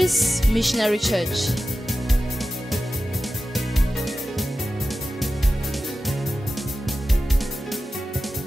Missionary Church.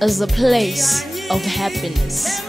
As a place of happiness,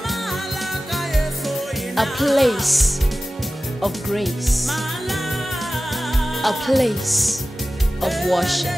a place of grace, a place of worship,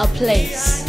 a place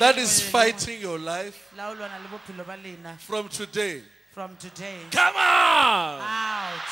that is fighting your life la o lwana le bophelo ba lena from today, from today come on! out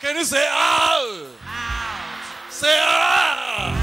Can you say out? out Say out! out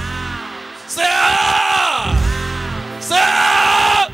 Say out! Say out!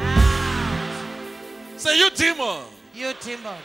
Say you demon, you demon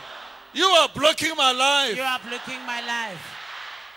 you are blocking my life. you are blocking my life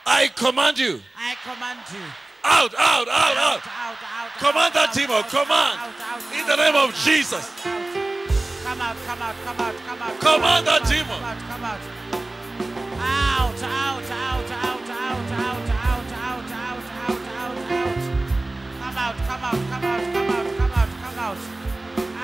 I command you I command you out, out, out, out. out out Command out, that demon, out, command. out, out, In out, the name out, of out, Jesus. out, out. come out come out come out come out Command come that out, demon. come out out out out out out out out out out out out out out come out come out come out come out come out come out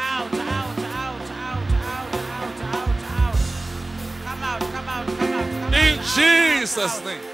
out out out out out out out out come out come out come out come In out, out, Jesus' out. name.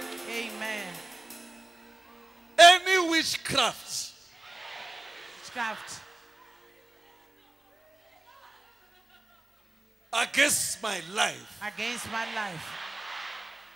Against my life, against my life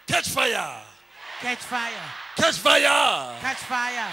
catch fire! catch fire Catch fire! catch fire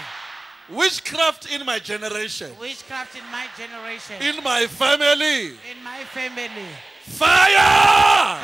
Witchcraft in my generation, witchcraft in my generation in my family. in my family Fire!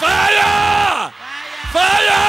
fire Fire! fire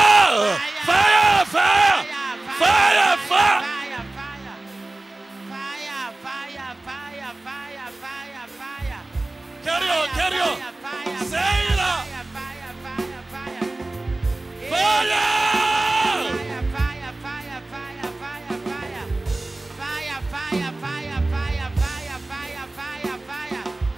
Carry on, carry on. Say it out. Fire!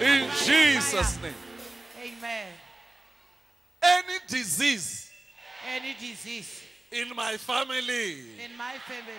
In Jesus' name. Disease Any disease in my family, in my family,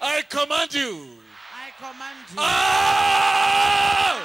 I command you. I command you. Out!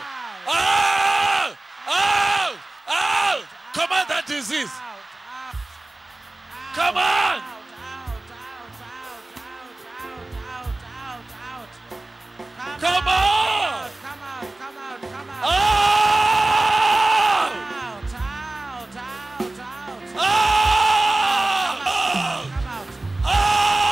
Out! Out! Out! Command that disease. Out, out, out, Come on!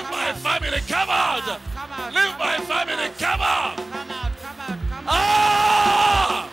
Leave my family! Come out! Come out, Leave my family! come out! Come out, come out, come! Out,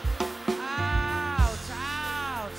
out.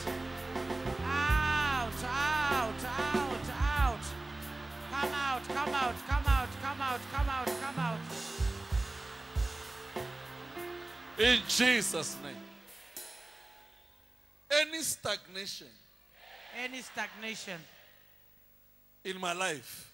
Out, out, out, out. Come out, come out, come out, come out, come out, come out. In Jesus' name. Any stagnation Any stagnation in my life,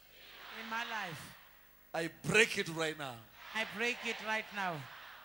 in my life, I break it right now. I break it right now.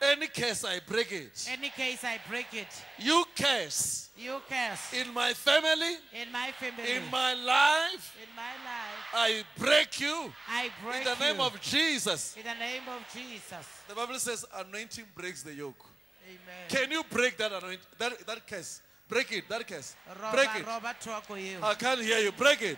Any case, I break it. Any case, I break it. You curse You curse in my family, in my family, in my life, in my life. I break you I break you. in the name you. of Jesus. in the name of Jesus. The Bible says anointing breaks the yoke. Amen. Can you break that anointing, that, that curse? Break it, that curse. Roba, Break it. yeo. I can't hear you. Break it.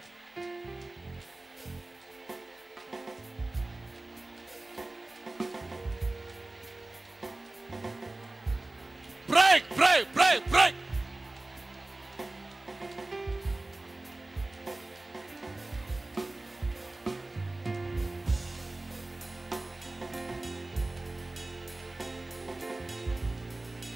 Pray, break, break.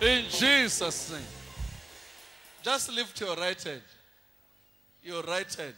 In Jesus' name. Just lift your right hand. your right hand.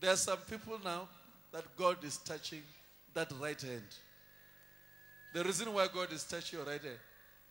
There are some people now that God is touching that right hand. The reason why God is touching your right hand,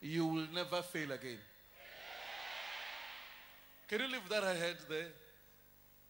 you will never fail again. Can you leave that right hand there?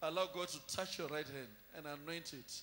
Allow God to touch your right hand and anoint it.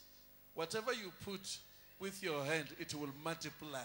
Whatever you put with your hand, it will multiply.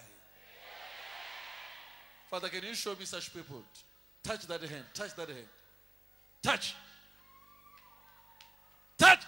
Father, can you show me such people? Touch that hand. Touch that hand. Touch. Touch. Touch.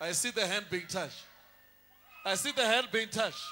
I see the hand being touched. I see the hand being touched.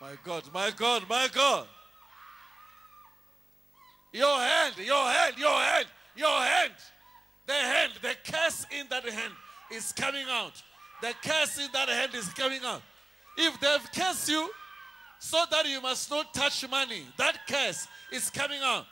My God, my God, my God. Your hand, your hand, your hand, your hand. The hand, the curse in that hand is coming out. The curse in that hand is coming out. If they've cursed you so that you must not touch money, that curse is coming out.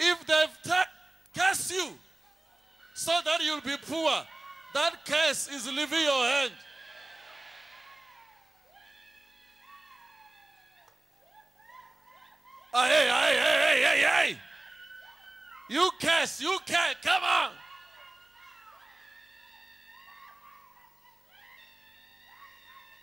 If they've cursed you so that you'll be poor, that curse is leaving your hand. Ah, hey, hey, hey, hey, hey, hey. You curse, you curse, come on.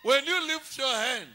When you lift your hand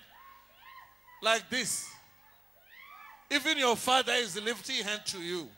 like this, even your father is lifting hand to you.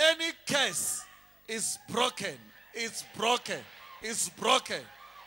Any curse is broken. It's broken. It's broken.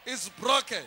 It's broken.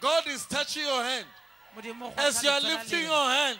God is touching your hand. As you are lifting your hand,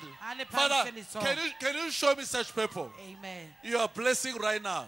Father, can you, can you show me such people? amen You are blessing right now.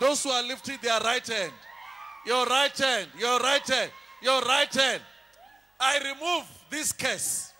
Those who are lifting their right hand, your right hand, your right hand, your right hand. I remove this curse.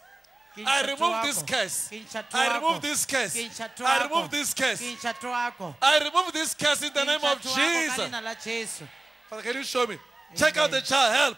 I remove this curse. I remove this curse. I remove this curse. Ke ntsha toako. I remove this curse in the name of Jesus. leina la Jesu. Father, can you show me? Check out the child. Help.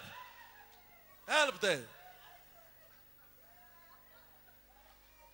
Help them.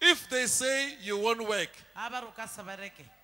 If they say you won't work,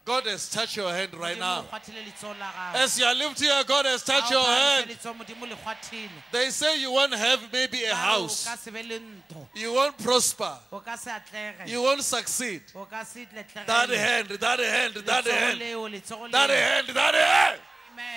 Ha ba re o ka se bereke, God has touched your hand right now. o kgwathile letsogo la gago. As you are lifting your God has touched your hand. letsogo, Modimo le kgwathile. They say you won't have maybe a house. o ka se be le ntho, You won't prosper. o ka se atlege, You won't succeed. o ka se. That hand, that hand, that hand, that hand, that hand,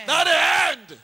that hand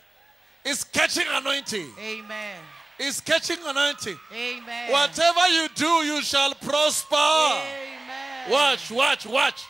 is catching anointing. Amen. Is catching anointing. Amen. Whatever you do, you shall prosper. Amen. Watch, watch, watch.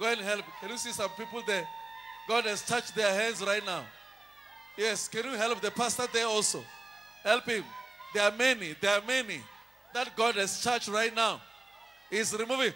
Go and help. Can you see some people there? God has touched their hands right now. Yes, can you help the pastor there also? Help him. There are many, there are many that God has touched right now. He's removing.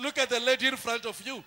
Look at the lady in front of you.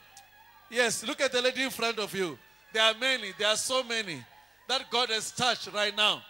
Yes, look at the lady in front of you. There are many, there are so many that God has touched right now.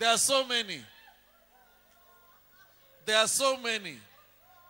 There are so many. There are so many.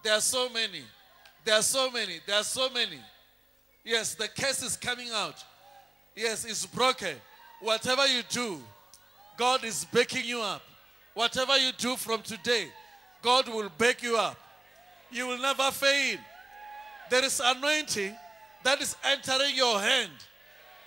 There are so many. There are so many. There are so many. Yes, the curse is coming out. Yes, it's broken. Whatever you do, God is backing you up. Whatever you do from today, God will back you up. You will never fail. There is anointing that is entering your hand.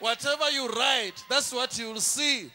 Whatever you write, that's what you will see.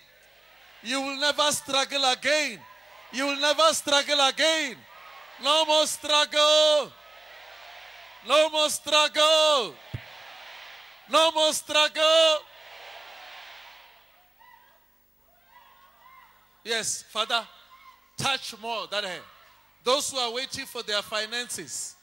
You will never struggle again. You will never struggle again. No more struggle. No more struggle. No more struggle. Yes, Father, touch more that hand. Those who are waiting for their finances,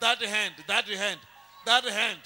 that hand, that hand, that hand.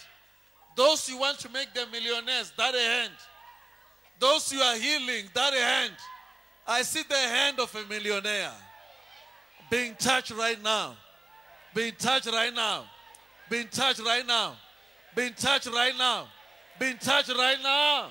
Those you want to make them millionaires, that hand. Those you are healing, that hand. I see the hand of a millionaire being touched right now. Being touched right now. Being touched right now. Being touched right now. Being touched right now.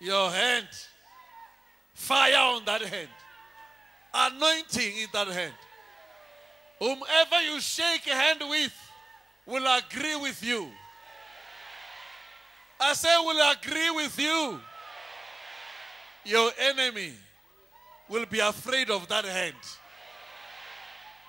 Your hand. Fire on that hand. Anointing in that hand. Whomever you shake a hand with will agree with you. I say, will agree with you. Your enemy will be afraid of that hand.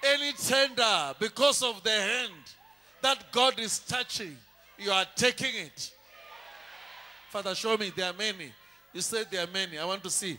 Any tender, because of the hand that God is touching, you are taking it. Father, show me. There are many. You said there are many. I want to see.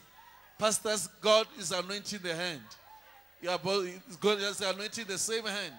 Pastors, God is anointing the hand. You are both, God is anointing the same hand.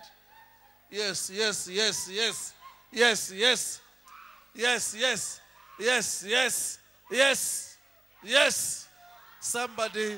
Yes, yes, yes, yes, yes, yes, yes, yes, yes, yes, yes, yes. Somebody,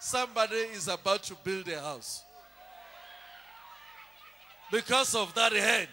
somebody is about to build a house because of that hand.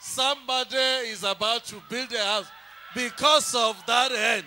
Somebody is about to build a house because of that hand.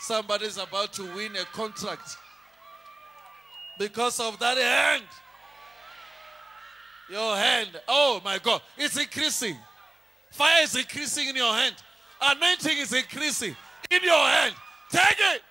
Somebody is about to win a contract because of that hand. Your hand, oh my God, it's increasing. Fire is increasing in your hand. Anointing is increasing in your hand. Take it.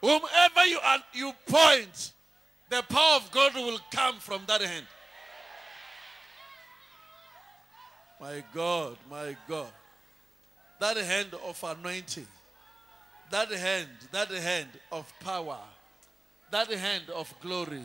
Whomever you, you point, the power of God will come from that hand. My God, my God. That hand of anointing, that hand, that hand of power, that hand of glory,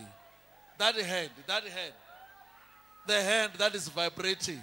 that hand, that hand, the hand that is vibrating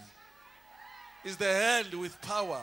is the hand with power.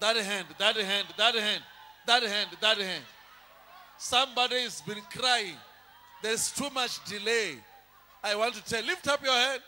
That hand, that hand, that hand, that hand, that hand. Somebody has been crying. There's too much delay. I want to tell, lift up your hand.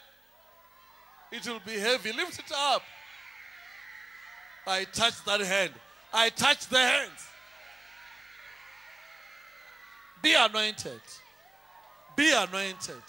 It will be heavy. Lift it up. I touch that hand. I touch the hands. Be anointed. Be anointed.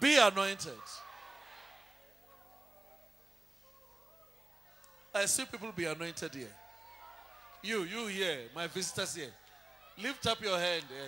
Be anointed. I see people be anointed here. You, you here, my visitors here. Lift up your hand. Yeah.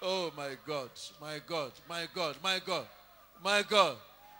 Oh my God, my God, my God, my God, my God.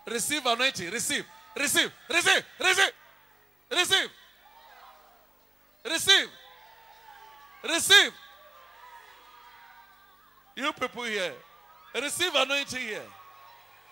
Receive anointing. Receive, receive, receive, receive, receive, receive, receive. You people here, receive anointing here.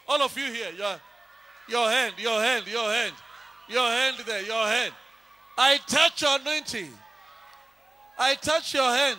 All of you here, your, your hand, your hand, your hand, your hand there, your hand. I touch your anointing. I touch your hand.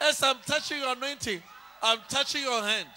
As I'm touching your anointing, I'm touching your hand.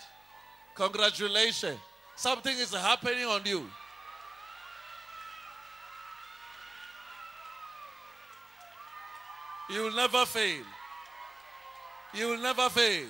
Congratulations. Something is happening on you. You will never fail. You will never fail.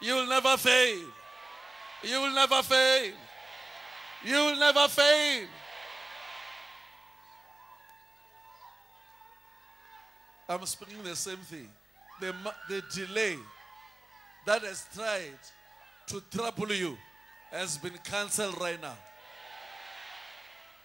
You will never fail. You will never fail. You will never fail. I'm speaking the same thing. The, the delay that has tried to trouble you has been cancelled right now.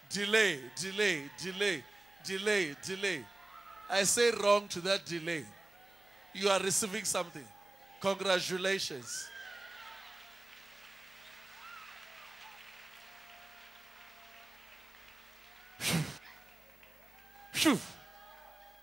Delay, delay, delay, delay, delay. I say wrong to that delay. You are receiving something. Congratulations.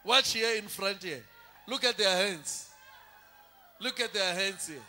Watch here in front here. Look at their hands. Look at their hands here.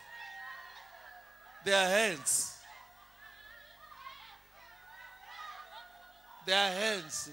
Their hands. Their hands.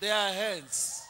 Their hands.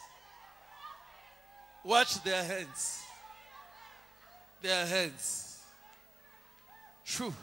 Watch their hands. Their hands. True.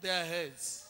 Their hands.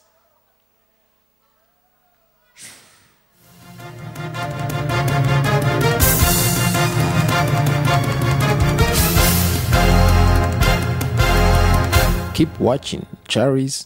Keep watching. Charis